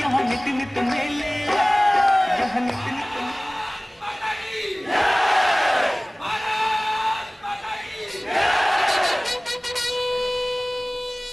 यहाँ नित नित मेले यहाँ नित नित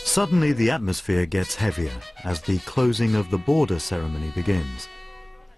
Suddenly the atmosphere gets heavier as the closing of the border ceremony begins.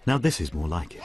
Now this is more like it.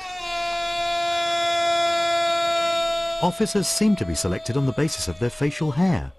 Officers seem to be selected on the basis of their facial hair.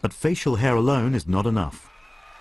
But facial hair alone is not enough.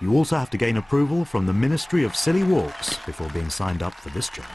You also have to gain approval from the Ministry of Silly Walks before being signed up for this job.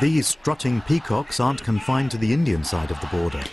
These strutting peacocks aren't confined to the Indian side of the border.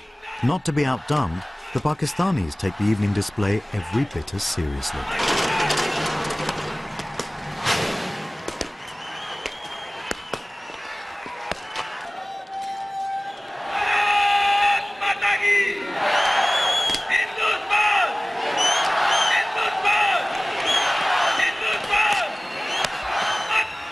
Not to be outdone, the Pakistanis take the evening display every bit as seriously.